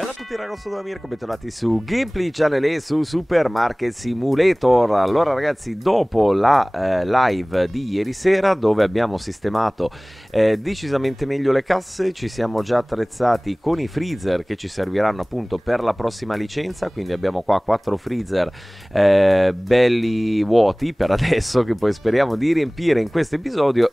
Bella a tutti ragazzi da Mirko, bentornati su Gameplay Channel e su Supermarket Simulator. Allora ragazzi, dopo la eh, live di ieri sera dove abbiamo sistemato eh, decisamente meglio le casse Ci siamo già attrezzati con i freezer che ci serviranno appunto per la prossima licenza Quindi abbiamo qua quattro freezer eh, belli vuoti per adesso che poi speriamo di riempire in questo episodio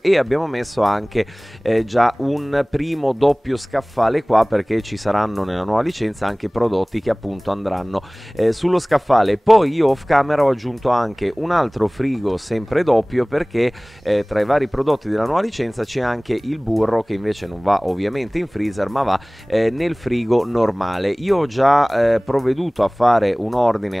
E abbiamo messo anche eh, già un primo doppio scaffale qua perché ci saranno nella nuova licenza licenza anche prodotti che appunto andranno eh, sullo scaffale. Poi io off camera ho aggiunto anche un altro frigo sempre doppio perché eh, tra i vari prodotti della nuova licenza c'è anche il burro che invece non va ovviamente in freezer ma va eh, nel frigo normale. Io ho già eh, provveduto a fare un ordine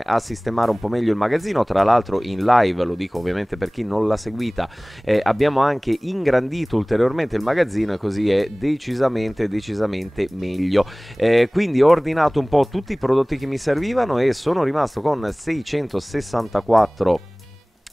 a sistemare un po' meglio il magazzino, tra l'altro in live, lo dico ovviamente per chi non l'ha seguita, eh, abbiamo anche ingrandito ulteriormente il magazzino e così è decisamente decisamente meglio. Eh, quindi ho ordinato un po' tutti i prodotti che mi servivano e sono rimasto con 664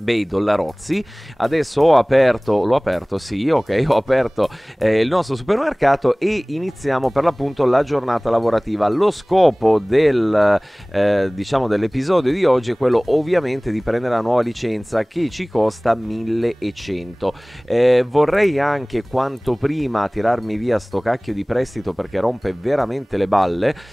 bei dollarozzi. Adesso ho aperto l'ho aperto sì ok ho aperto eh, il nostro supermercato e iniziamo per l'appunto la giornata lavorativa. Lo scopo del eh, diciamo dell'episodio di oggi è quello ovviamente di prendere la nuova licenza che ci costa 1100 eh, vorrei anche quanto prima tirarmi via sto cacchio di prestito perché rompe veramente le balle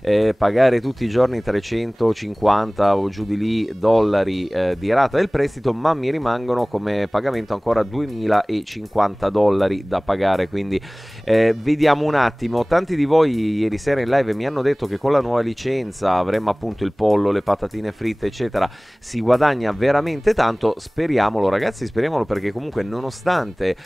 eh, pagare tutti i giorni 350 o giù di lì dollari eh, di rata del prestito ma mi rimangono come pagamento ancora 2050 dollari da pagare quindi eh, vediamo un attimo. Tanti di voi ieri sera in live mi hanno detto che con la nuova licenza avremo appunto il pollo le patatine fritte eccetera si guadagna veramente tanto. Speriamolo ragazzi speriamolo perché comunque nonostante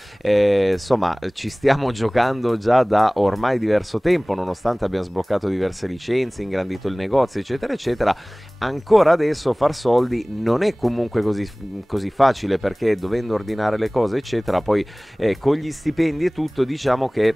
eh, insomma ci stiamo giocando già da ormai diverso tempo nonostante abbiamo sbloccato diverse licenze ingrandito il negozio eccetera eccetera ancora adesso far soldi non è comunque così così facile perché dovendo ordinare le cose eccetera poi eh, con gli stipendi e tutto diciamo che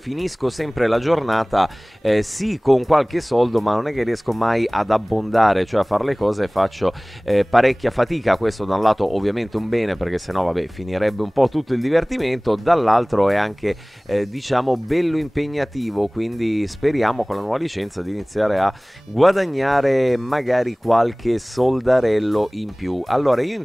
finisco sempre la giornata eh, sì con qualche soldo ma non è che riesco mai ad abbondare cioè a fare le cose faccio eh, parecchia fatica. Questo da un lato ovviamente un bene perché sennò vabbè finirebbe un po' tutto il divertimento. Dall'altro è anche eh, diciamo bello impegnativo. Quindi speriamo con la nuova licenza di iniziare a guadagnare magari qualche soldarello in più. Allora io in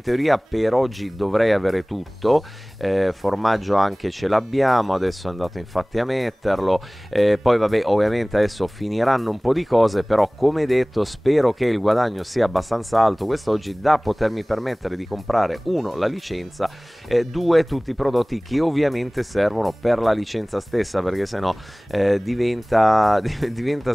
teoria per oggi dovrei avere tutto eh, formaggio anche ce l'abbiamo adesso è andato infatti a metterlo. Eh, poi vabbè ovviamente adesso finiranno un po' di cose però come detto spero che il guadagno sia abbastanza alto quest'oggi da potermi permettere di comprare uno la licenza e due tutti i prodotti che ovviamente servono per la licenza stessa perché sennò eh, diventa, diventa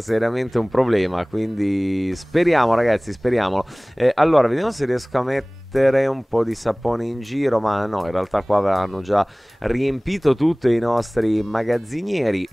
seriamente un problema. Quindi speriamo ragazzi speriamo eh, allora vediamo se riesco a mettere mettere un po' di sapone in giro, ma no, in realtà qua avranno già riempito tutti i nostri magazzinieri.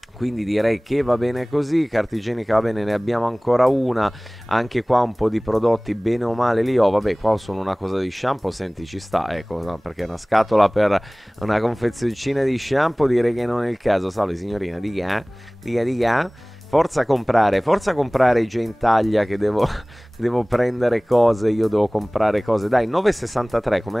Quindi direi che va bene così carta igienica va bene ne abbiamo ancora una. Anche qua un po' di prodotti bene o male li ho. Vabbè qua sono una cosa di shampoo senti ci sta ecco no, perché una scatola per una confezioncina di shampoo direi che non è il caso. Salve signorina dica dica dica Forza comprare, forza comprare i Gentaglia che devo, devo prendere cose, io devo comprare cose. Dai, 9,63, come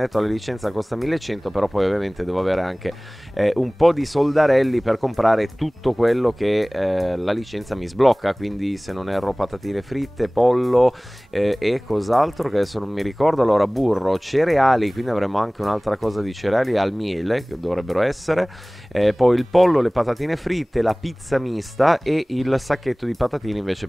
detto la licenza costa 1100, però poi ovviamente devo avere anche eh, un po' di soldarelli per comprare tutto quello che eh, la licenza mi sblocca, quindi se non erro patatine fritte, pollo eh, e cos'altro che adesso non mi ricordo. Allora, burro, cereali, quindi avremo anche un'altra cosa di cereali al miele, che dovrebbero essere. Eh, poi il pollo, le patatine fritte, la pizza mista e il sacchetto di patatine invece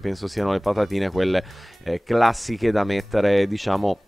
penso siano le patatine quelle eh, classiche da mettere diciamo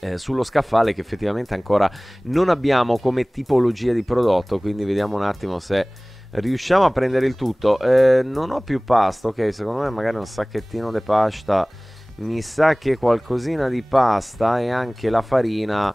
eh, sullo scaffale che effettivamente ancora non abbiamo come tipologia di prodotto quindi vediamo un attimo se riusciamo a prendere il tutto. Eh, non ho più pasta ok secondo me magari un sacchettino di pasta mi sa che qualcosina di pasta e anche la farina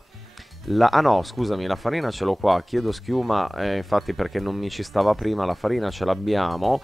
la, ah no, scusami, la farina ce l'ho qua, chiedo schiuma, eh, infatti perché non mi ci stava prima, la farina ce l'abbiamo,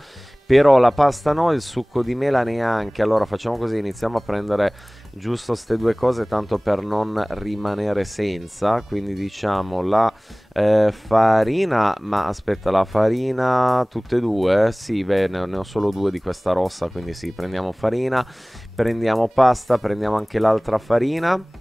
però la pasta no, il succo di mela neanche, allora facciamo così, iniziamo a prendere giusto queste due cose tanto per non rimanere senza, quindi diciamo la eh, farina, ma aspetta, la farina tutte e due, sì, beh, ne ho solo due di questa rossa, quindi sì, prendiamo farina, prendiamo pasta, prendiamo anche l'altra farina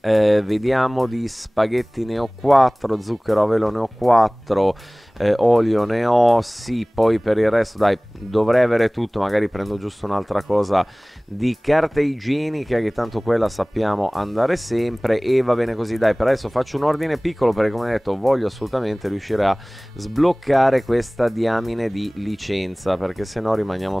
eh, vediamo di spaghetti ne ho 4, zucchero a velo ne ho 4, eh, olio ne ho, sì, poi per il resto dai, dovrei avere tutto, magari prendo giusto un'altra cosa di carta igienica che tanto quella sappiamo andare sempre e va bene così, dai, per adesso faccio un ordine piccolo perché come detto voglio assolutamente riuscire a sbloccare questa diamine di licenza perché se no rimaniamo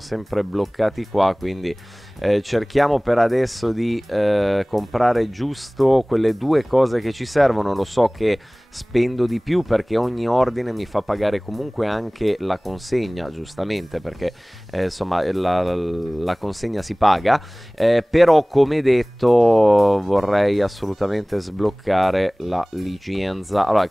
sempre bloccati qua, quindi eh, cerchiamo per adesso di eh, comprare giusto quelle due cose che ci servono, lo so che spendo di più perché ogni ordine mi fa pagare comunque anche la consegna, giustamente, perché eh, insomma la, la, consegna si paga, eh, però come detto vorrei assolutamente sbloccare la licenza. Allora, il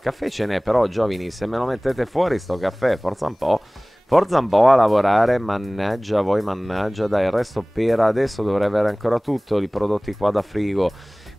caffè ce n'è, però giovani, se me lo mettete fuori sto caffè, forza un po'. Forza un po' a lavorare, mannaggia voi, mannaggia, dai, il resto per adesso dovrei avere ancora tutto, i prodotti qua da frigo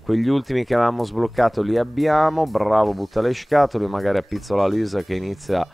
quegli ultimi che avevamo sbloccato li abbiamo. Bravo, butta le scatole. Magari a Pizzola Luisa che inizia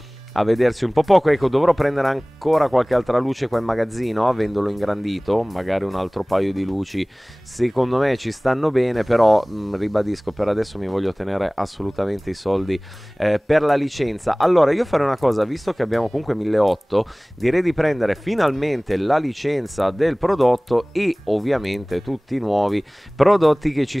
a vedersi un po' poco. Ecco, dovrò prendere ancora qualche altra luce qua in magazzino, avendolo ingrandito, magari un altro paio di luci. Secondo me ci stanno bene, però mh, mm, ribadisco, per adesso mi voglio tenere assolutamente i soldi eh, per la licenza. Allora, io farei una cosa, visto che abbiamo comunque 1800, direi di prendere finalmente la licenza del prodotto e ovviamente tutti i nuovi prodotti che ci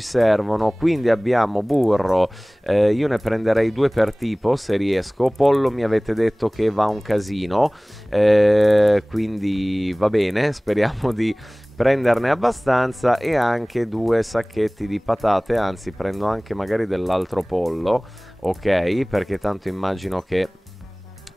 servono. Quindi abbiamo burro, eh, io ne prenderei due per tipo se riesco. Pollo mi avete detto che va un casino, eh, quindi va bene, speriamo di prenderne abbastanza e anche due sacchetti di patate, anzi prendo anche magari dell'altro pollo, ok, perché tanto immagino che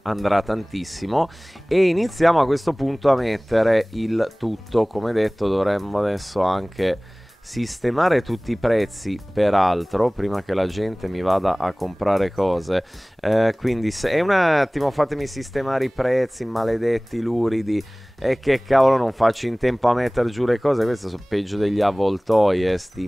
andrà tantissimo. E iniziamo a questo punto a mettere il tutto. Come detto dovremmo adesso anche sistemare tutti i prezzi peraltro prima che la gente mi vada a comprare cose. Eh, quindi se un attimo fatemi sistemare i prezzi maledetti luridi. E che cavolo non faccio in tempo a mettere giù le cose. Questi sono peggio degli avvoltoi eh, sti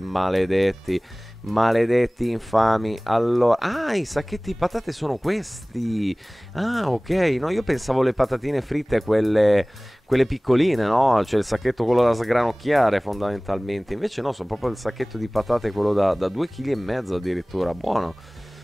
maledetti Maledetti infami. Allora, ah, i sacchetti di patate sono questi. Ah, ok. No, io pensavo le patatine fritte quelle quelle piccoline, no? Cioè il sacchetto quello da sgranocchiare fondamentalmente. Invece no, sono proprio il sacchetto di patate quello da, da 2,5 kg addirittura. Buono.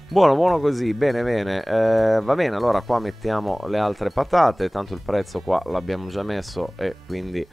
Buono, buono così, bene, bene. Eh, va bene, allora qua mettiamo le altre patate, tanto il prezzo qua l'abbiamo già messo e quindi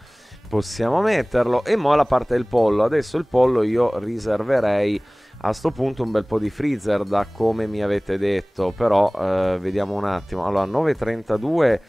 possiamo metterlo. E mo la parte del pollo. Adesso il pollo io riserverei a sto punto un bel po' di freezer da come mi avete detto, però eh, vediamo un attimo. Allora, 9,32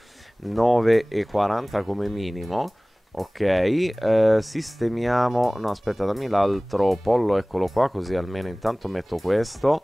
9,40 come minimo ok eh, sistemiamo no aspetta dammi l'altro pollo eccolo qua così almeno intanto metto questo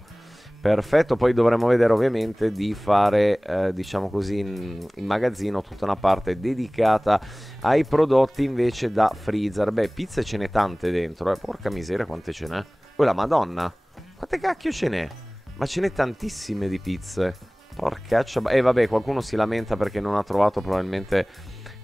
perfetto poi dovremo vedere ovviamente di fare eh, diciamo così in, in, magazzino tutta una parte dedicata ai prodotti invece da freezer beh pizze ce n'è tante dentro eh. porca miseria quante ce n'è oh la madonna quante cacchio ce n'è ma ce n'è tantissime di pizze Porcaccia. E eh, vabbè, qualcuno si lamenta perché non ha trovato probabilmente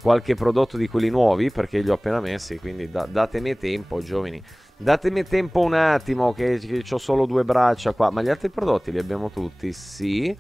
qualche prodotto di quelli nuovi perché li ho appena messi. Quindi da- datemi tempo, giovani. Datemi tempo un attimo che, che ho solo due braccia qua. Ma gli altri prodotti li abbiamo tutti? Sì.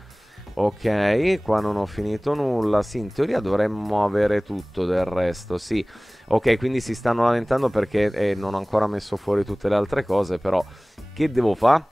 Ok, qua non ho finito nulla. Sì, in teoria dovremmo avere tutto del resto, sì. Ok, quindi si stanno lamentando perché eh, non ho ancora messo fuori tutte le altre cose, però che devo fare?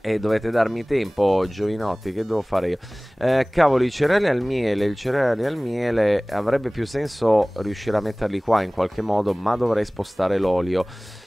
E dovete darmi tempo, giovinotti, che devo fare io? Eh, cavolo, i cereali al miele, il cereali al miele avrebbe più senso riuscire a metterli qua in qualche modo, ma dovrei spostare l'olio.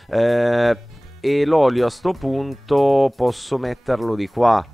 Eh, e l'olio a sto punto posso metterlo di qua.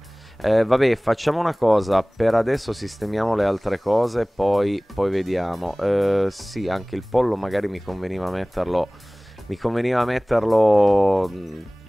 Eh, vabbè, facciamo una cosa, per adesso sistemiamo le altre cose, poi, poi vediamo. Eh, sì, anche il pollo magari mi conveniva metterlo... Mi conveniva metterlo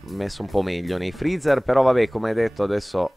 messo un po' meglio nei freezer, però vabbè, come detto adesso...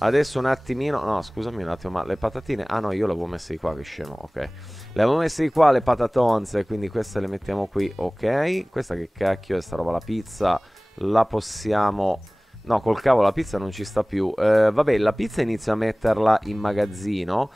Adesso un attimino, no scusami un attimo, ma le patatine, ah no io le avevo messe di qua, che scemo, ok. Le avevo messe di qua le patatonze, quindi queste le mettiamo qui, ok. Questa che cacchio è sta roba, la pizza, la possiamo... No, col cavolo la pizza non ci sta più eh, Vabbè, la pizza inizio a metterla in magazzino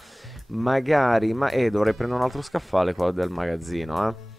Magari, ma eh, dovrei prendere un altro scaffale qua del magazzino, eh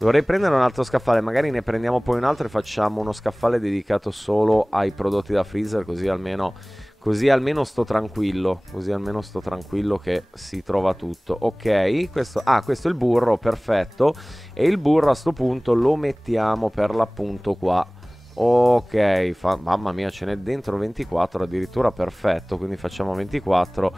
Dovrei prendere un altro scaffale, magari ne prendiamo poi un altro e facciamo uno scaffale dedicato solo ai prodotti da freezer, così almeno, così almeno sto tranquillo, così almeno sto tranquillo che si trova tutto. Ok, questo, ah, questo è il burro, perfetto, e il burro a sto punto lo mettiamo per l'appunto qua. Ok, fa, mamma mia, ce n'è dentro 24, addirittura perfetto, quindi facciamo 24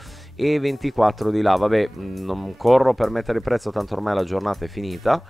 e 24 di là. Vabbè, non corro per mettere il prezzo, tanto ormai la giornata è finita,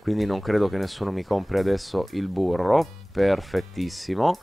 quindi non credo che nessuno mi compri adesso il burro. Perfettissimo.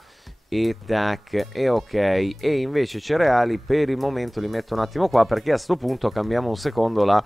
E tac, e ok. E invece cereali per il momento li metto un attimo qua perché a questo punto cambiamo un secondo la,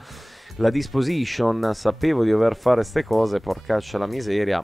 la disposition. Sapevo di dover fare queste cose, porcaccia la miseria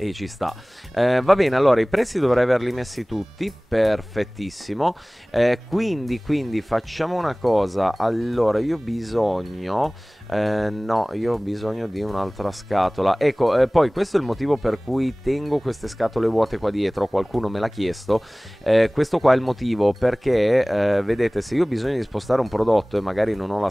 e ci sta. Eh, va bene, allora i prezzi dovrei averli messi tutti, perfettissimo. Eh, quindi, quindi facciamo una cosa. Allora, io ho bisogno eh, no, io ho bisogno di un'altra scatola. Ecco, eh, poi questo è il motivo per cui tengo queste scatole vuote qua dietro. Qualcuno me l'ha chiesto. Eh, questo qua è il motivo perché, eh, vedete, se io ho bisogno di spostare un prodotto e magari non ho la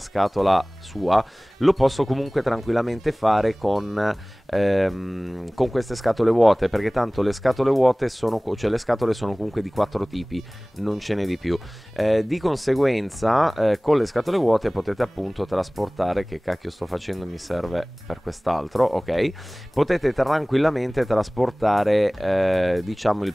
scatola sua, lo posso comunque tranquillamente fare con ehm, con queste scatole vuote perché tanto le scatole vuote sono cioè le scatole sono comunque di quattro tipi non ce n'è di più eh, di conseguenza con le scatole vuote potete appunto trasportare che cacchio sto facendo mi serve per quest'altro ok? Potete tranquillamente trasportare eh, diciamo il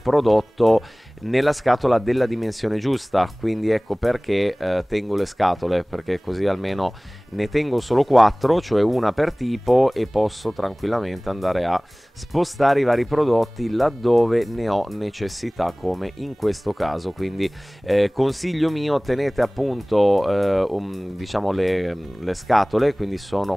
prodotto nella scatola della dimensione giusta quindi ecco perché eh, tengo le scatole perché così almeno ne tengo solo 4, cioè una per tipo e posso tranquillamente andare a spostare i vari prodotti laddove ne ho necessità come in questo caso. Quindi eh, consiglio mio tenete appunto eh, um, diciamo le, le, scatole, quindi sono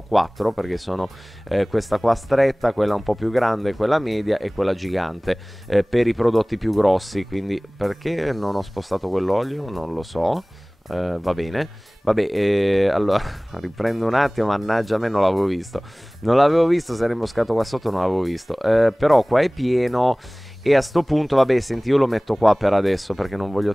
4 perché sono eh, questa qua stretta, quella un po' più grande, quella media e quella gigante eh, per i prodotti più grossi. Quindi perché non ho spostato quell'olio? Non lo so. Uh, va bene. Vabbè, eh, allora riprendo un attimo. Mannaggia, a me non l'avevo visto. Non l'avevo visto. Se era imboscato qua sotto, non l'avevo visto. Eh, però qua è pieno. E a sto punto, vabbè, senti, io lo metto qua per adesso perché non voglio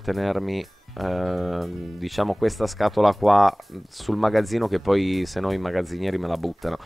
tenermi, eh, diciamo, questa scatola qua sul magazzino che poi, se no, i magazzinieri me la buttano.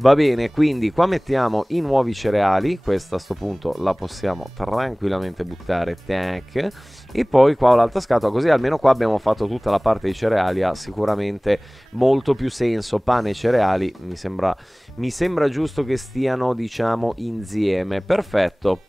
Va bene, quindi qua mettiamo i nuovi cereali. Questa a sto punto la possiamo tranquillamente buttare. Tac e poi qua ho l'altra scatola così almeno qua abbiamo fatto tutta la parte di cereali ha sicuramente molto più senso pane e cereali mi sembra, mi sembra giusto che stiano diciamo insieme perfetto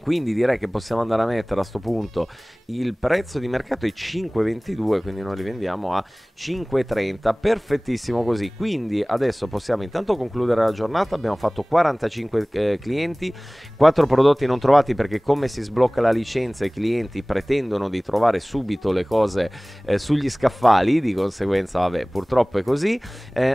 quindi direi che possiamo andare a mettere a questo punto. Il prezzo di mercato è 5,22 quindi noi li vendiamo a 5,30 perfettissimo così. Quindi adesso possiamo intanto concludere la giornata. Abbiamo fatto 45 eh, clienti 4 prodotti non trovati perché come si sblocca la licenza i clienti pretendono di trovare subito le cose eh, sugli scaffali. Di conseguenza vabbè purtroppo è così. Eh,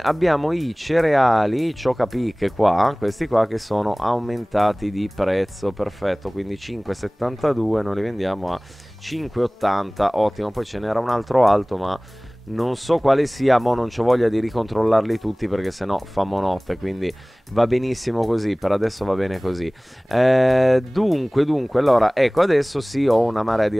abbiamo i cereali Chocapic qua questi qua che sono aumentati di prezzo. Perfetto quindi 5,72 noi li vendiamo a 5,80 ottimo poi ce n'era un altro alto ma non so quale sia, mo non ho voglia di ricontrollarli tutti perché sennò fa monotte, quindi va benissimo così, per adesso va bene così. Eh, dunque, dunque, allora, ecco, adesso sì ho una marea di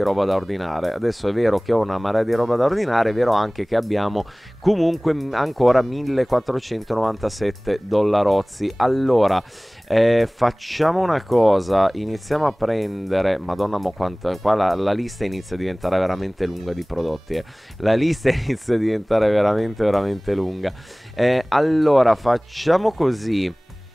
roba da ordinare. Adesso è vero che ho una marea di roba da ordinare, è vero anche che abbiamo comunque ancora 1497 dollarozzi. Allora, eh, facciamo una cosa, iniziamo a prendere, madonna mo quanta, qua la, la, lista inizia a diventare veramente lunga di prodotti, eh. la lista inizia a diventare veramente veramente lunga. Eh, allora facciamo così.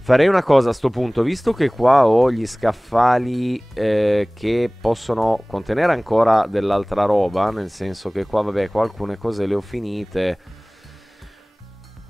Farei una cosa a sto punto, visto che qua ho gli scaffali eh, che possono contenere ancora dell'altra roba, nel senso che qua vabbè qua alcune cose le ho finite,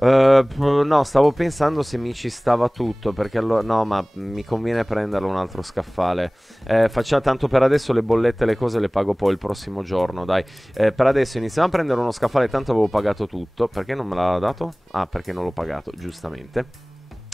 Uh, no, stavo pensando se mi ci stava tutto, perché allora... No, ma mi conviene prenderlo un altro scaffale. Eh, facciamo tanto per adesso le bollette e le cose le pago poi il prossimo giorno, dai. Eh, per adesso iniziamo a prendere uno scaffale, tanto avevo pagato tutto. Perché non me l'ha dato? Ah, perché non l'ho pagato, giustamente.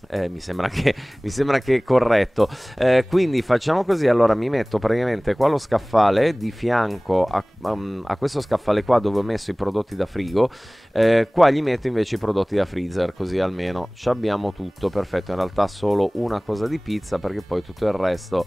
Eh, mi, sembra che, mi sembra che corretto. Eh, quindi facciamo così. Allora mi metto praticamente qua lo scaffale di fianco a, um, a questo scaffale qua dove ho messo i prodotti da frigo. Eh, qua gli metto invece i prodotti da freezer, così almeno ci abbiamo tutto. Perfetto, in realtà solo una cosa di pizza perché poi tutto il resto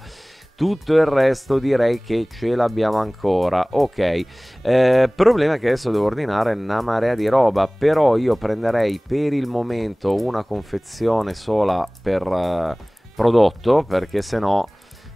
tutto il resto direi che ce l'abbiamo ancora. Ok, eh, problema è che adesso devo ordinare una marea di roba, però io prenderei per il momento una confezione sola per uh, prodotto, perché se no...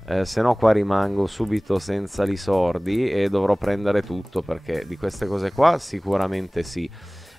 Eh, se no qua rimango subito senza i sordi e dovrò prendere tutto perché di queste cose qua sicuramente sì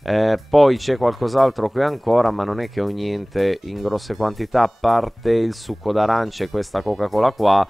Eh, poi c'è qualcos'altro qui ancora, ma non è che ho niente in grosse quantità, a parte il succo d'arancia e questa Coca-Cola qua.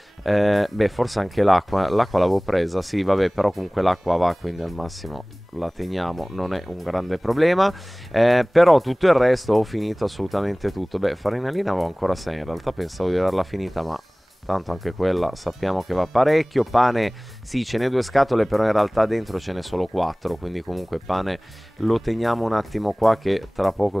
Eh, beh, forse anche l'acqua. L'acqua l'avevo presa, sì, vabbè, però comunque l'acqua va, quindi al massimo la teniamo, non è un grande problema. Eh, però tutto il resto ho finito assolutamente tutto. Beh, farinalina avevo ancora 6, in realtà pensavo di averla finita, ma tanto anche quella sappiamo che va parecchio. Pane, sì, ce n'è due scatole, però in realtà dentro ce n'è solo quattro, quindi comunque pane lo teniamo un attimo qua che tra poco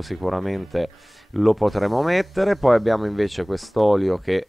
sicuramente lo potremo mettere. Poi abbiamo invece quest'olio che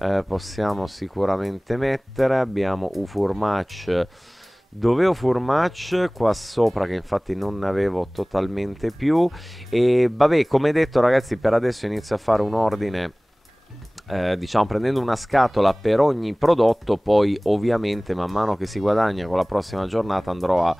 eh, possiamo sicuramente mettere. Abbiamo Ufurmatch. Dove ho Furmatch qua sopra che infatti non ne avevo totalmente più e vabbè come detto ragazzi per adesso inizio a fare un ordine eh, diciamo prendendo una scatola per ogni prodotto poi ovviamente man mano che si guadagna con la prossima giornata andrò a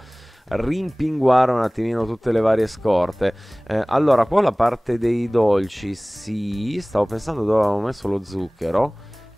rimpinguare un attimino tutte le varie scorte. Eh, allora qua la parte dei dolci sì stavo pensando dove avevo messo lo zucchero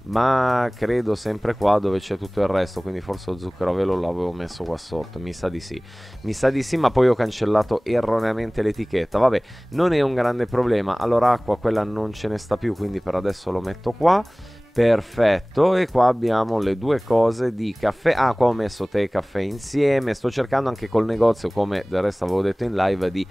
ma credo sempre qua dove c'è tutto il resto, quindi forse lo zucchero a velo l'avevo messo qua sotto, mi sa di sì. Mi sa di sì, ma poi ho cancellato erroneamente l'etichetta. Vabbè, non è un grande problema. Allora acqua quella non ce ne sta più, quindi per adesso lo metto qua. Perfetto, e qua abbiamo le due cose di caffè. Ah, qua ho messo tè e caffè insieme. Sto cercando anche col negozio, come del resto avevo detto in live, di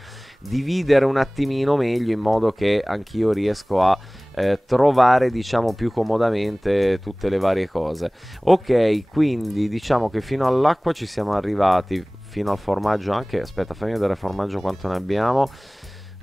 dividere un attimino meglio in modo che anch'io riesco a eh, trovare diciamo più comodamente tutte le varie cose. Ok quindi diciamo che fino all'acqua ci siamo arrivati fino al formaggio anche aspetta fammi vedere formaggio quanto ne abbiamo.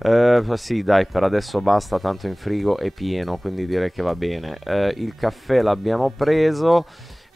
Eh, sì dai per adesso basta tanto in frigo è pieno quindi direi che va bene. Eh, il caffè l'abbiamo preso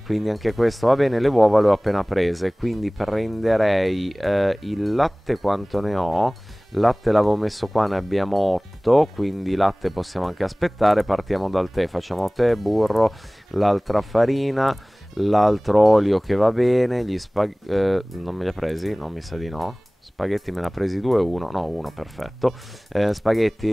quindi anche questo va bene le uova le ho appena prese quindi prenderei eh, il latte quanto ne ho latte l'avevo messo qua ne abbiamo 8 quindi latte possiamo anche aspettare. Partiamo dal tè facciamo tè burro l'altra farina l'altro olio che va bene gli spaghetti eh, non me li ha presi? No mi sa di no. Spaghetti me ne ha presi due uno no uno perfetto. Eh, spaghetti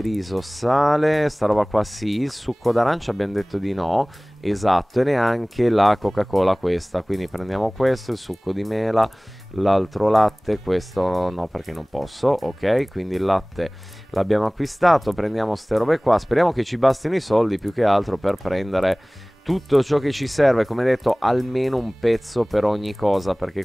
riso sale sta roba qua sì. Il succo d'arancia abbiamo detto di no. Esatto e neanche la coca cola questa. Quindi prendiamo questo il succo di mela l'altro latte questo no perché non posso ok? Quindi il latte l'abbiamo acquistato prendiamo ste robe qua. Speriamo che ci bastino i soldi più che altro per prendere tutto ciò che ci serve come detto almeno un pezzo per ogni cosa perché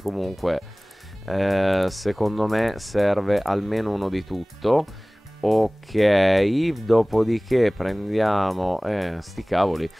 comunque eh, secondo me serve almeno uno di tutto. Ok dopodiché prendiamo eh sti cavoli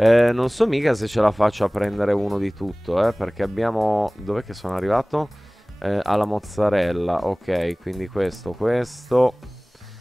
eh, non so mica se ce la faccio a prendere uno di tutto, eh, perché abbiamo... Dov'è che sono arrivato? Eh, alla mozzarella, ok, quindi questo, questo...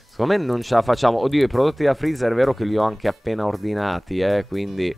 Secondo me non ce la facciamo. Oddio, i prodotti da freezer è vero che li ho anche appena ordinati, eh, quindi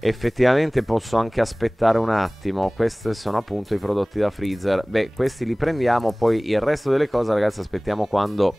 effettivamente posso anche aspettare un attimo. Questi sono appunto i prodotti da freezer. Beh, questi li prendiamo, poi il resto delle cose, ragazzi, aspettiamo quando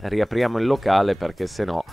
riapriamo il locale, perché se no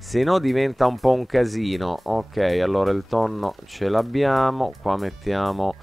se no diventa un po' un casino. Ok allora il tonno ce l'abbiamo. Qua mettiamo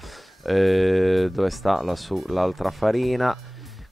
eh, dove sta? L'altra farina.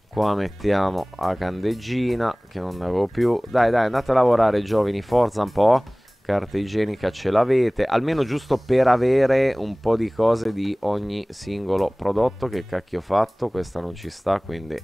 Qua mettiamo la candeggina che non avevo più. Dai dai andate a lavorare giovani. Forza un po' carta igienica ce l'avete. Almeno giusto per avere un po' di cose di ogni singolo prodotto che cacchio ho fatto? Questa non ci sta quindi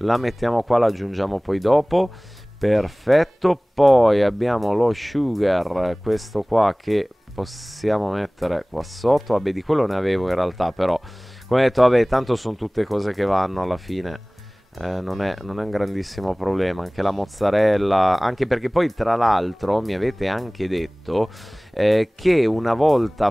la mettiamo qua la aggiungiamo poi dopo perfetto poi abbiamo lo sugar questo qua che possiamo mettere qua sotto. Vabbè di quello ne avevo in realtà però come detto vabbè tanto sono tutte cose che vanno alla fine eh, non, è, non, è, un grandissimo problema anche la mozzarella anche perché poi tra l'altro mi avete anche detto eh, che una volta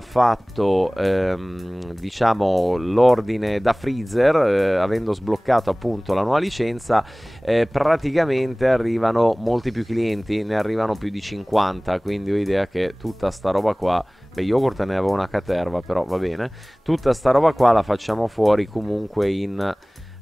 fatto ehm, diciamo l'ordine da freezer eh, avendo sbloccato appunto la nuova licenza eh, praticamente arrivano molti più clienti ne arrivano più di 50 quindi ho idea che tutta sta roba qua beh yogurt ne avevo una caterva però va bene tutta sta roba qua la facciamo fuori comunque in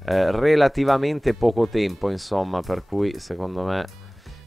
eh, relativamente poco tempo insomma per cui secondo me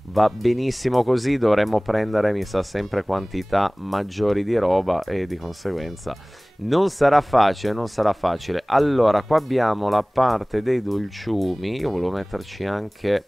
va benissimo così, dovremmo prendere, mi sa, sempre quantità maggiori di roba e di conseguenza non sarà facile, non sarà facile. Allora, qua abbiamo la parte dei dolciumi, io volevo metterci anche...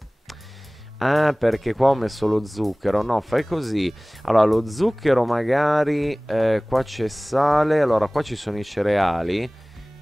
Ah, perché qua ho messo lo zucchero. No, fai così. Allora, lo zucchero magari... Eh, qua c'è sale. Allora, qua ci sono i cereali.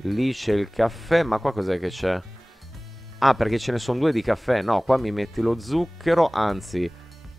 Lì c'è il caffè. Ma qua cos'è che c'è? Ah, perché ce ne sono due di caffè. No, qua mi metti lo zucchero, anzi,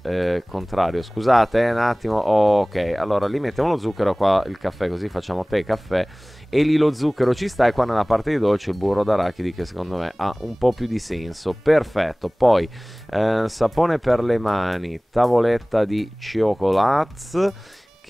eh, contrario. Scusate, eh, un attimo. Oh, ok, allora lì mettiamo lo zucchero, qua il caffè, così facciamo tè e caffè. E lì lo zucchero ci sta e qua nella parte di dolce il burro d'arachidi che secondo me ha un po' più di senso. Perfetto. Poi eh, sapone per le mani, tavoletta di cioccolats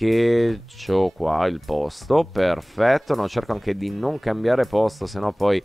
che ho qua il posto. Perfetto. No, cerco anche di non cambiare posto, sennò poi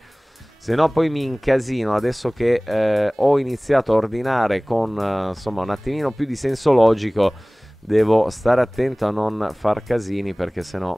se no poi mi incasino adesso che eh, ho iniziato a ordinare con eh, insomma un attimino più di senso logico devo stare attento a non far casini perché se no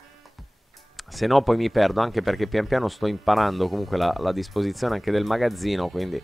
se no poi mi perdo anche perché pian piano sto imparando comunque la, la disposizione anche del magazzino quindi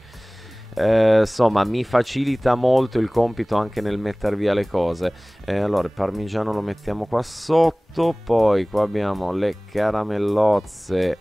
eh, insomma mi facilita molto il compito anche nel mettere via le cose. Eh, allora il parmigiano lo mettiamo qua sotto poi qua abbiamo le caramellozze.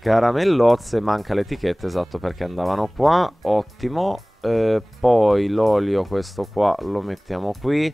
Caramellozze manca l'etichetta esatto perché andavano qua ottimo. Eh, poi l'olio questo qua lo mettiamo qui.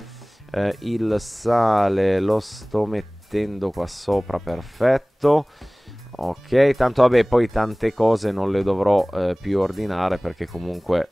Eh, il sale lo sto mettendo qua sopra perfetto ok tanto vabbè poi tante cose non le dovrò eh, più ordinare perché comunque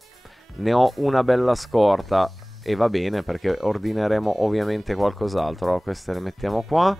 ne ho una bella scorta e va bene perché ordineremo ovviamente qualcos'altro allora queste le mettiamo qua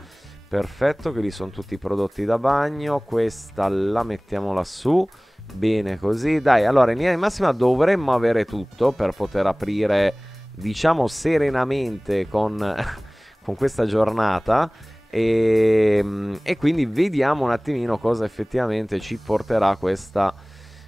Perfetto, che lì sono tutti i prodotti da bagno. Questa la mettiamo lassù. Bene così. Dai, allora in linea di massima dovremmo avere tutto per poter aprire, diciamo, serenamente con, con questa giornata. E, ehm, e, quindi vediamo un attimino cosa effettivamente ci porterà questa,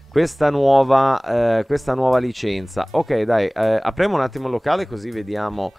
questa, nuova, eh, questa nuova licenza. Ok, dai, eh, apriamo un attimo il locale così vediamo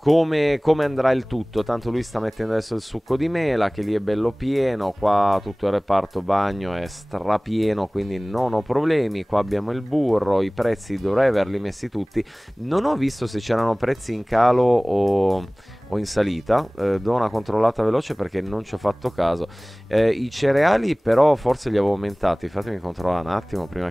come, come, andrà il tutto? Tanto lui sta mettendo adesso il succo di mela che lì è bello pieno, qua tutto il reparto bagno è strapieno quindi non ho problemi, qua abbiamo il burro, i prezzi dovrei averli messi tutti, non ho visto se c'erano prezzi in calo o, o in salita, eh, do una controllata veloce perché non ci ho fatto caso, eh, i cereali però forse li avevo aumentati, fatemi controllare un attimo prima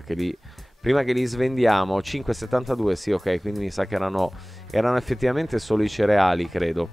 che li prima che li svendiamo 5,72 sì ok quindi mi sa che erano, erano effettivamente solo i cereali credo.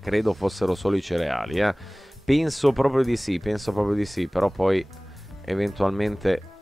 Credo fossero solo i cereali eh. penso proprio di sì penso proprio di sì però poi eventualmente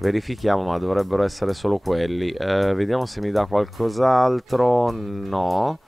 verifichiamo ma dovrebbero essere solo quelli. Eh, vediamo se mi dà qualcos'altro. No.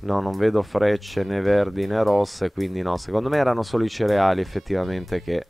No non vedo frecce né verdi né rosse quindi no. Secondo me erano solo i cereali effettivamente che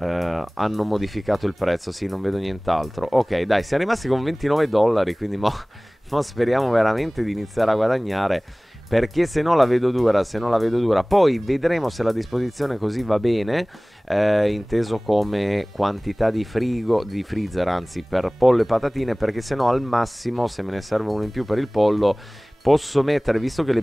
eh, hanno modificato il prezzo, sì, non vedo nient'altro. Ok, dai, siamo rimasti con 29 dollari, quindi mo, mo speriamo veramente di iniziare a guadagnare perché se no la vedo dura, se no la vedo dura. Poi vedremo se la disposizione così va bene, eh, inteso come quantità di frigo, di freezer anzi, per pollo e patatine, perché se no al massimo, se me ne serve uno in più per il pollo, posso mettere, visto che le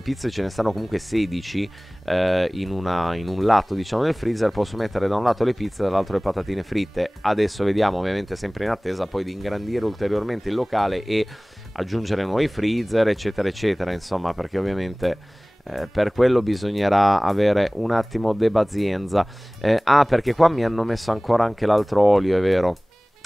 pizze ce ne stanno comunque 16 eh, in, una, in, un lato diciamo del freezer, posso mettere da un lato le pizze e dall'altro le patatine fritte. Adesso vediamo, ovviamente sempre in attesa poi di ingrandire ulteriormente il locale e aggiungere nuovi freezer, eccetera, eccetera, insomma, perché ovviamente... Eh, per quello bisognerà avere un attimo de pazienza. Eh, ah, perché qua mi hanno messo ancora anche l'altro olio, è vero.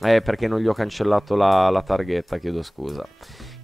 Eh, perché non gli ho cancellato la, la targhetta, chiedo scusa.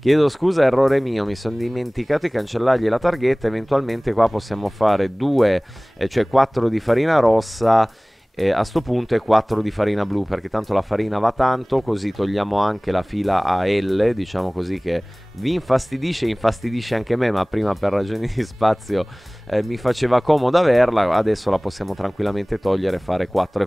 Chiedo scusa, errore mio, mi sono dimenticato di cancellargli la targhetta, eventualmente qua possiamo fare due, eh, cioè 4 di farina rossa eh, a sto punto e 4 di farina blu perché tanto la farina va tanto così togliamo anche la fila a L diciamo così che vi infastidisce infastidisce anche me ma prima per ragioni di spazio eh, mi faceva comodo averla adesso la possiamo tranquillamente togliere e fare 4 e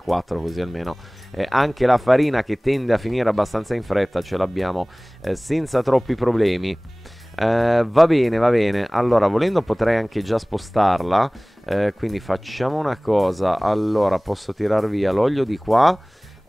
4 così almeno eh, anche la farina che tende a finire abbastanza in fretta ce l'abbiamo eh, senza troppi problemi eh, va bene, va bene. Allora, volendo potrei anche già spostarla. Eh, quindi facciamo una cosa. Allora, posso tirar via l'olio di qua.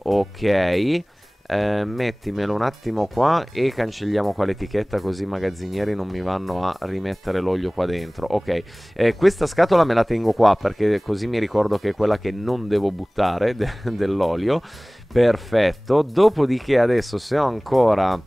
Ok. Eh, mettimelo un attimo qua e cancelliamo qua l'etichetta così i magazzinieri non mi vanno a rimettere l'olio qua dentro ok eh, questa scatola me la tengo qua perché così mi ricordo che è quella che non devo buttare de dell'olio perfetto dopodiché adesso se ho ancora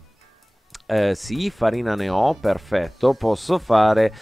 eh, sì, farina ne ho, perfetto. Posso fare...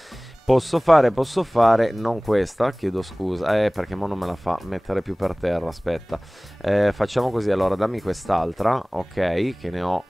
Posso fare, posso fare, non questa, chiedo scusa, eh, perché mo non me la fa mettere più per terra, aspetta. Eh, facciamo così, allora dammi quest'altra, ok, che ne ho,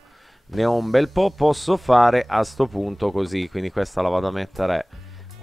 ne ho un bel po', posso fare a sto punto così, quindi questa la vado a mettere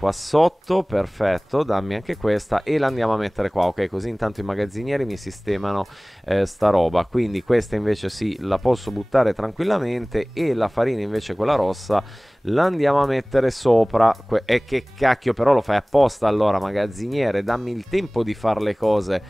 qua sotto, perfetto, dammi anche questa e la andiamo a mettere qua, ok, così intanto i magazzinieri mi sistemano eh, sta roba, quindi questa invece sì, la posso buttare tranquillamente e la farina invece quella rossa la andiamo a mettere sopra, e che cacchio però lo fai apposta allora magazziniere, dammi il tempo di fare le cose,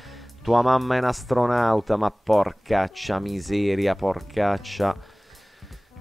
tua mamma è un astronauta, ma porcaccia miseria, porcaccia...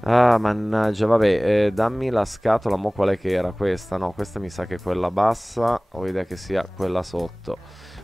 Ah, mannaggia, vabbè, eh, dammi la scatola, mo qual è che era questa? No, questa mi sa che è quella bassa, ho idea che sia quella sotto.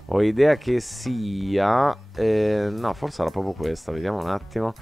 Ho idea che sia... Eh, no, forse era proprio questa, vediamo un attimo.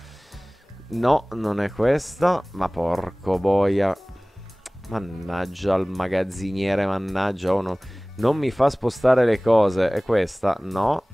No, non è questa, ma porco boia. Mannaggia il magazziniere, mannaggia, oh no. Non mi fa spostare le cose, è questa? No.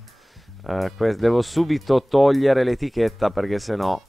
Eh, que devo subito togliere l'etichetta perché se no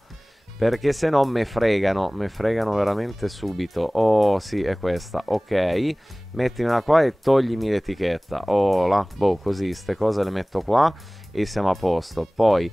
perché se no me fregano, me fregano veramente subito. Oh, sì, è questa. Ok, mettimela qua e toglimi l'etichetta. Oh, là, boh, così, queste cose le metto qua e siamo a posto. Poi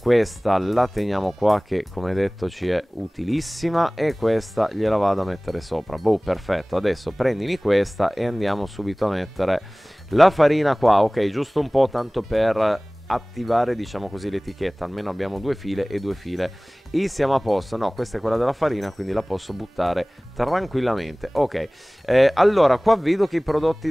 questa la teniamo qua che come detto ci è utilissima e questa gliela vado a mettere sopra. Boh, perfetto. Adesso prendimi questa e andiamo subito a mettere la farina qua. Ok, giusto un po' tanto per attivare diciamo così l'etichetta. Almeno abbiamo due file e due file. E siamo a posto. No questa è quella della farina quindi la posso buttare tranquillamente. Ok. Eh, allora qua vedo che i prodotti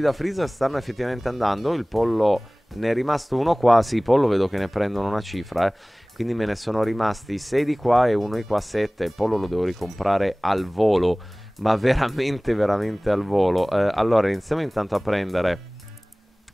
da freezer stanno effettivamente andando. Il pollo ne è rimasto uno qua. Sì pollo vedo che ne prendono una cifra eh. Quindi me ne sono rimasti 6 di qua e uno di qua 7 il pollo lo devo ricomprare al volo. Ma veramente veramente al volo. Eh, allora iniziamo intanto a prendere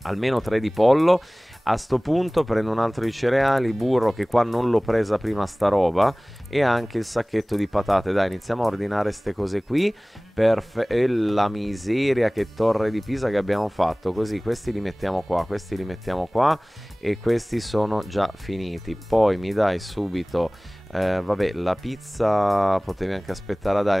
almeno 3 di pollo a sto punto prendo un altro di cereali, burro che qua non l'ho presa prima sta roba e anche il sacchetto di patate. Dai, iniziamo a ordinare queste cose qui. Perfe- e la miseria che torre di Pisa che abbiamo fatto. Così questi li mettiamo qua, questi li mettiamo qua e questi sono già finiti. Poi mi dai subito eh, vabbè, la pizza potevi anche aspettare a dare.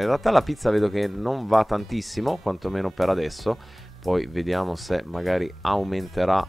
In realtà la pizza vedo che non va tantissimo, quantomeno per adesso. Poi vediamo se magari aumenterà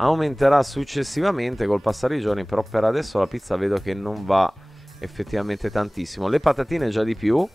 aumenterà successivamente col passare dei giorni, però per adesso la pizza vedo che non va effettivamente tantissimo. Le patatine già di più,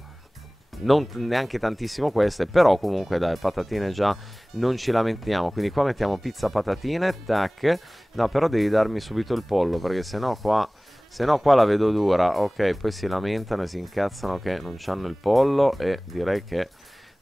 non neanche tantissimo queste, però comunque dai, patatine già non ci lamentiamo. Quindi qua mettiamo pizza patatine, tac. No, però devi darmi subito il pollo, perché sennò qua... Se no qua la vedo dura, ok, poi si lamentano e si incazzano che non hanno il pollo e direi che,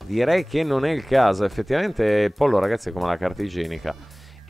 direi che non è il caso, effettivamente il pollo ragazzi è come la carta igienica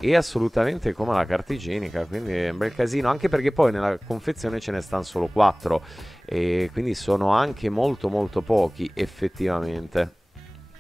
e assolutamente come la carta igienica, quindi è un bel casino, anche perché poi nella confezione ce ne stanno solo 4 e quindi sono anche molto molto pochi effettivamente.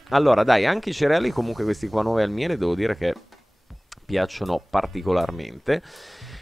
Allora dai, anche i cereali comunque questi qua nuovi al miele devo dire che piacciono particolarmente.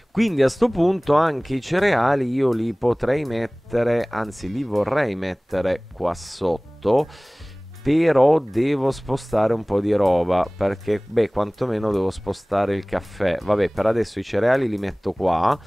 Quindi a sto punto anche i cereali io li potrei mettere, anzi li vorrei mettere qua sotto però devo spostare un po' di roba perché beh quantomeno devo spostare il caffè vabbè per adesso i cereali li metto qua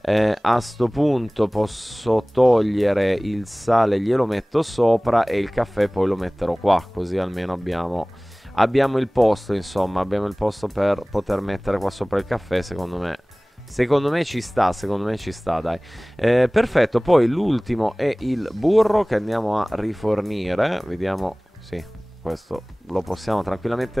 eh, a sto punto posso togliere il sale glielo metto sopra e il caffè poi lo metterò qua così almeno abbiamo abbiamo il posto insomma abbiamo il posto per poter mettere qua sopra il caffè secondo me Secondo me ci sta, secondo me ci sta, dai. Eh, perfetto, poi l'ultimo è il burro che andiamo a rifornire. Vediamo sì, questo lo possiamo tranquillamente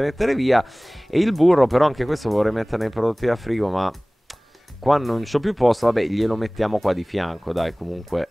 mettere via. E il burro, però, anche questo vorrei mettere nei prodotti da frigo, ma qua non c'ho più posto. Vabbè, glielo mettiamo qua di fianco, dai, comunque.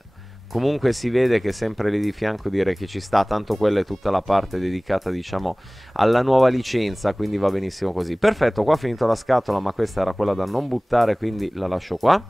Comunque si vede che sempre lì di fianco direi che ci sta, tanto quella è tutta la parte dedicata, diciamo, alla nuova licenza, quindi va benissimo così. Perfetto, qua ho finito la scatola, ma questa era quella da non buttare, quindi la lascio qua.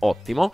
Ottimo.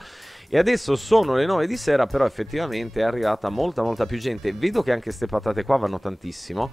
E adesso sono le 9 di sera, però effettivamente è arrivata molta molta più gente. Vedo che anche queste patate qua vanno tantissimo,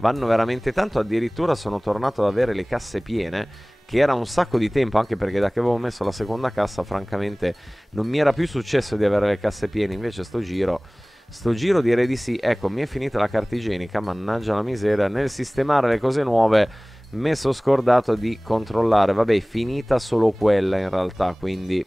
vanno veramente tanto, addirittura sono tornato ad avere le casse piene, che era un sacco di tempo, anche perché da che avevo messo la seconda cassa, francamente non mi era più successo di avere le casse piene, invece sto giro... Sto giro direi di sì, ecco mi è finita la carta igienica, mannaggia la miseria, nel sistemare le cose nuove mi sono scordato di controllare, vabbè finita solo quella in realtà, quindi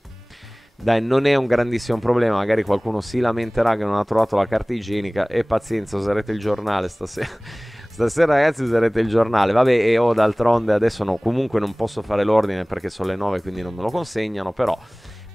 dai, non è un grandissimo problema. Magari qualcuno si lamenterà che non ha trovato la carta igienica. E pazienza, userete il giornale stasera. Stasera ragazzi userete il giornale, vabbè e ho d'altronde adesso no, comunque non posso fare l'ordine perché sono le 9 quindi non me lo consegnano, però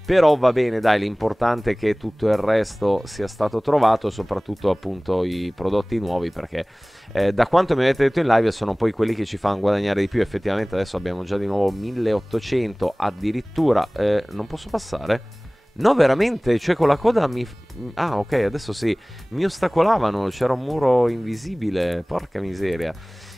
però va bene, dai, l'importante è che tutto il resto sia stato trovato, soprattutto appunto i prodotti nuovi, perché eh, da quanto mi avete detto in live sono poi quelli che ci fanno guadagnare di più, effettivamente adesso abbiamo già di nuovo 1800, addirittura, eh, non posso passare? No, veramente, cioè con la coda mi... Ah, ok, adesso sì, mi ostacolavano, c'era un muro invisibile, porca miseria.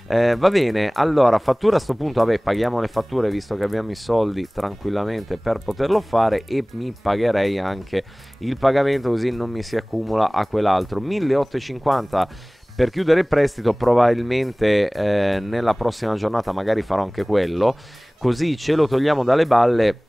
Eh, va bene, allora, fattura a sto punto, vabbè, paghiamo le fatture visto che abbiamo i soldi tranquillamente per poterlo fare e mi pagherei anche il pagamento così non mi si accumula a quell'altro. 1850 per chiudere il prestito probabilmente eh, nella prossima giornata magari farò anche quello, così ce lo togliamo dalle balle.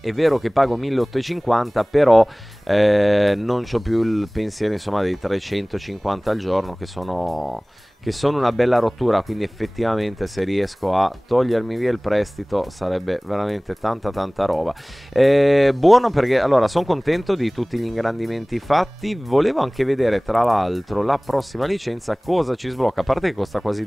È vero che pago 1850, però eh, non ho più il pensiero insomma, dei 350 al giorno che sono, che sono una bella rottura, quindi effettivamente se riesco a togliermi via il prestito sarebbe veramente tanta tanta roba. Eh, buono perché allora sono contento di tutti gli ingrandimenti fatti, volevo anche vedere tra l'altro la prossima licenza cosa ci sblocca, a parte che costa quasi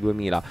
2000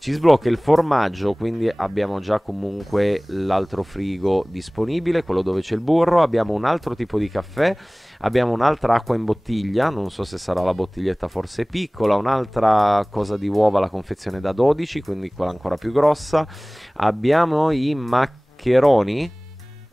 ci sblocca il formaggio, quindi abbiamo già comunque l'altro frigo disponibile, quello dove c'è il burro, abbiamo un altro tipo di caffè, abbiamo un'altra acqua in bottiglia, non so se sarà la bottiglietta forse piccola, un'altra cosa di uova, la confezione da 12, quindi quella ancora più grossa, abbiamo i maccheroni,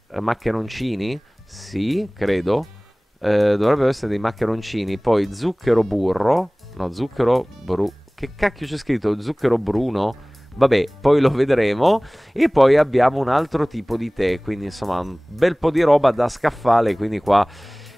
eh, maccheroncini, sì, credo, eh, dovrebbero essere dei maccheroncini, poi zucchero burro, no, zucchero bru che cacchio c'è scritto? Zucchero bruno? Vabbè, poi lo vedremo. E poi abbiamo un altro tipo di tè, quindi insomma un bel po' di roba da scaffale, quindi qua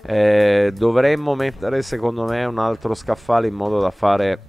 eh, dovremmo mettere secondo me un altro scaffale in modo da fare,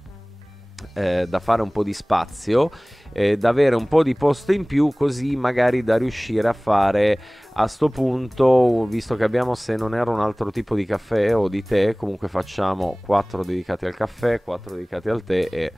eh, da fare un po' di spazio eh, da avere un po' di posto in più così magari da riuscire a fare a sto punto visto che abbiamo se non era un altro tipo di caffè o di tè comunque facciamo 4 dedicati al caffè 4 dedicati al tè e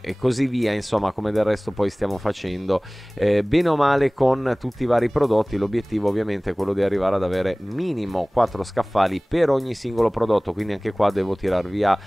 e così via, insomma, come del resto poi stiamo facendo eh, bene o male con tutti i vari prodotti. L'obiettivo ovviamente è quello di arrivare ad avere minimo 4 scaffali per ogni singolo prodotto, quindi anche qua devo tirar via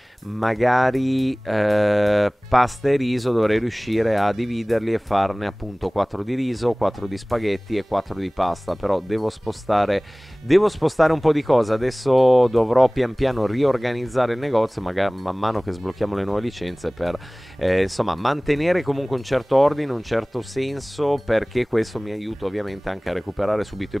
magari eh, pasta e riso dovrei riuscire a dividerli e farne appunto 4 di riso, 4 di spaghetti e 4 di pasta, però devo spostare, devo spostare un po' di cose, adesso dovrò pian piano riorganizzare il negozio, magari man mano che sblocchiamo le nuove licenze per eh, insomma mantenere comunque un certo ordine, un certo senso, perché questo mi aiuta ovviamente anche a recuperare subito i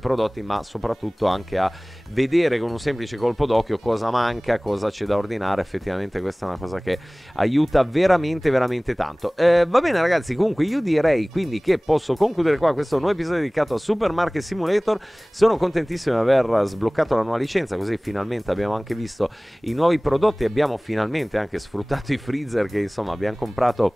prodotti, ma soprattutto anche a vedere con un semplice colpo d'occhio cosa manca, cosa c'è da ordinare effettivamente veramente questa è una cosa che aiuta veramente veramente tanto. Eh, va bene ragazzi, comunque io direi quindi che posso concludere qua questo nuovo episodio dedicato a Supermarket Simulator. Sono contentissimo di aver sbloccato la nuova licenza, così finalmente abbiamo anche visto i nuovi prodotti, abbiamo finalmente anche sfruttato i freezer che insomma abbiamo comprato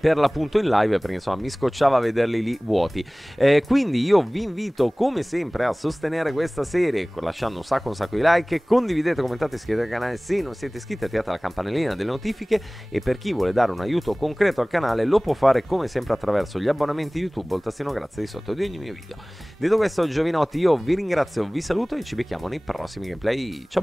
per l'appunto in live perché insomma mi scocciava vederli lì vuoti. Eh, quindi io vi invito come sempre a sostenere questa serie lasciando un sacco un sacco di like condividete commentate iscrivetevi al canale se non siete iscritti attivate la campanellina delle notifiche e per chi vuole dare un aiuto concreto al canale lo può fare come sempre attraverso gli abbonamenti youtube o il tastino grazie di sotto di ogni mio video. Detto questo giovinotti io vi ringrazio vi saluto e ci becchiamo nei prossimi gameplay. Ciao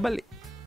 belli